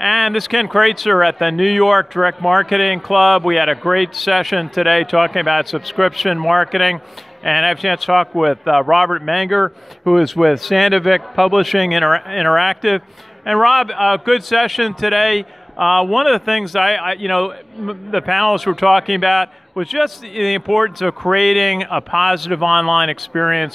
And this is Ken Kraetzer at the New York Direct Marketing Club. We had a great session today talking about subscription marketing. And I have a chance to talk with uh, Robert Manger, who is with Sandvik Publishing Inter- Interactive. And Rob, a good session today. Uh, one of the things I, I, you know, m- the panelists were talking about was just the importance of creating a positive online experience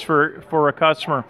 for, for a customer.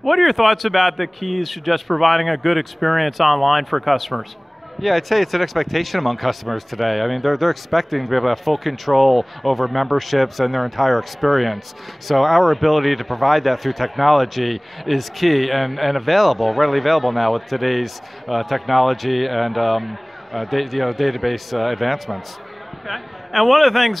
What are your thoughts about the keys to just providing a good experience online for customers? Yeah, I'd say it's an expectation among customers today. I mean, they're, they're expecting to be able to have full control over memberships and their entire experience. So our ability to provide that through technology is key and, and available, readily available now with today's uh, technology and um, uh, da- you know, database uh, advancements. Okay. And one of the things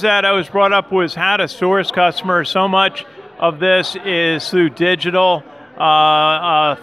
that I was brought up was how to source customers. So much of this is through digital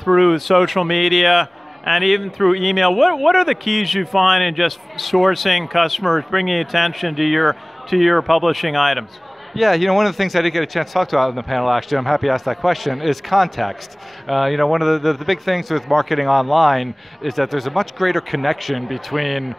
through social media, and even through email. What, what are the keys you find in just sourcing customers, bringing attention to your, to your publishing items? Yeah, you know, one of the things I didn't get a chance to talk about in the panel, actually, I'm happy you asked that question, is context. Uh, you know, one of the, the, the, big things with marketing online is that there's a much greater connection between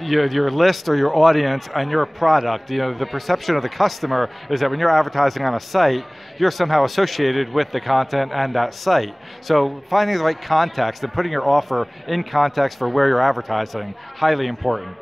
your, your list or your audience and your product. You know, the perception of the customer is that when you're advertising on a site, you're somehow associated with the content and that site. So finding the right context and putting your offer in context for where you're advertising, highly important.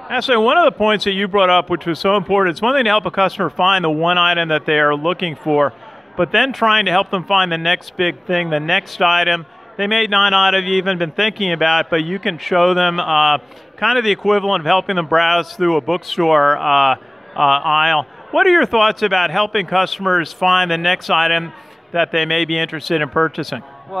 Actually, one of the points that you brought up, which was so important, it's one thing to help a customer find the one item that they are looking for, but then trying to help them find the next big thing, the next item, they may not, not have even been thinking about, but you can show them uh, kind of the equivalent of helping them browse through a bookstore uh, uh, aisle. What are your thoughts about helping customers find the next item that they may be interested in purchasing? Well,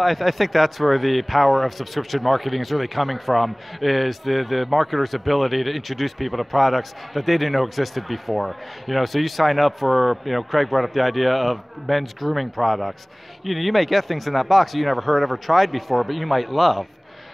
I, th I, think that's where the power of subscription marketing is really coming from, is the, the marketer's ability to introduce people to products that they didn't know existed before. You know, so you sign up for, you know, Craig brought up the idea of men's grooming products. You know, you may get things in that box that you never heard, ever tried before, but you might love.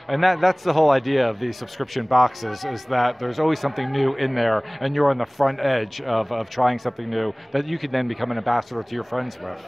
And that, that's the whole idea of these subscription boxes, is that there's always something new in there, and you're on the front edge of, of trying something new that you can then become an ambassador to your friends with.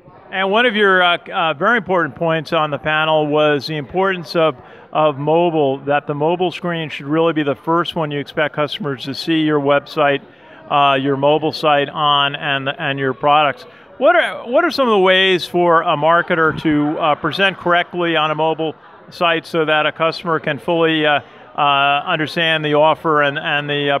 And one of your uh, uh, very important points on the panel was the importance of, of mobile, that the mobile screen should really be the first one you expect customers to see your website, uh, your mobile site on, and, and your products. What are, what are some of the ways for a marketer to uh, present correctly on a mobile site so that a customer can fully uh, uh, understand the offer and, and the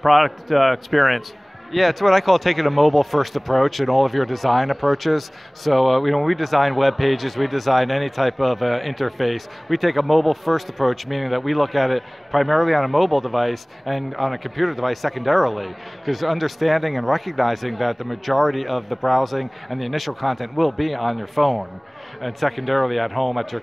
product experience? Yeah, it's what I call taking a mobile first approach in all of your design approaches. So uh, when we design web pages, we design any type of uh, interface, we take a mobile first approach, meaning that we look at it primarily on a mobile device and on a computer device secondarily, because understanding and recognizing that the majority of the browsing and the initial content will be on your phone, and secondarily at home at your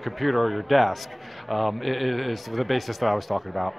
computer or your desk, um, is the basis that I was talking about.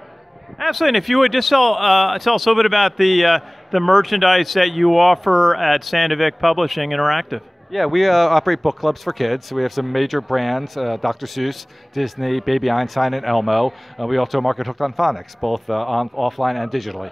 Absolutely, and if you would just tell, uh, tell us a little bit about the, uh, the merchandise that you offer at Sandvik Publishing Interactive. Yeah, we uh, operate book clubs for kids. We have some major brands, uh, Dr. Seuss, Disney, Baby Einstein, and Elmo. Uh, we also market Hooked on Phonics, both uh, on, offline and digitally.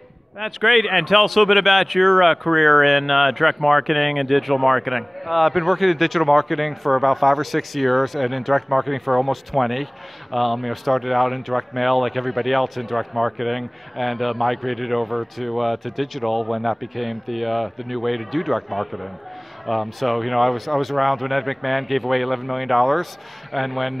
That's great. And tell us a little bit about your uh, career in uh, direct marketing and digital marketing. Uh, I've been working in digital marketing for about five or six years, and in direct marketing for almost 20. Um, you know, started out in direct mail like everybody else in direct marketing, and uh, migrated over to uh, to digital when that became the uh, the new way to do direct marketing. Um, so you know, I was I was around when Ed McMahon gave away 11 million dollars, and when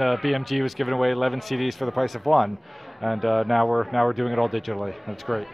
BMG was giving away 11 CDs for the price of one, and now we're now we're doing it all digitally. That's great.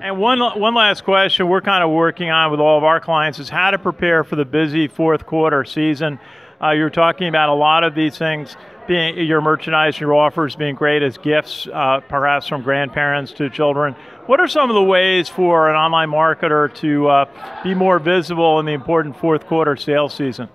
And one, one last question we're kind of working on with all of our clients is how to prepare for the busy fourth quarter season. Uh, you're talking about a lot of these things being your merchandise, your offers being great as gifts, uh, perhaps from grandparents to children. What are some of the ways for an online marketer to uh, be more visible in the important fourth quarter sales season?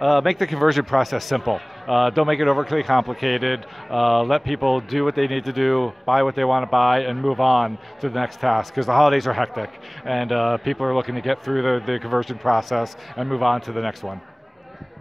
Uh, make the conversion process simple. Uh, don't make it overly complicated. Uh, let people do what they need to do, buy what they want to buy, and move on to the next task. Because the holidays are hectic, and uh, people are looking to get through the, the conversion process and move on to the next one.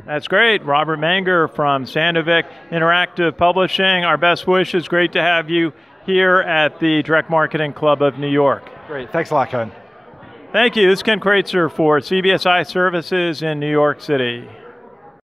That's great. Robert Manger from Sandvik Interactive Publishing. Our best wishes. Great to have you here at the Direct Marketing Club of New York. Great. Thanks a lot, Ken. Thank you. This is Ken Kraetzer for CBSI Services in New York City.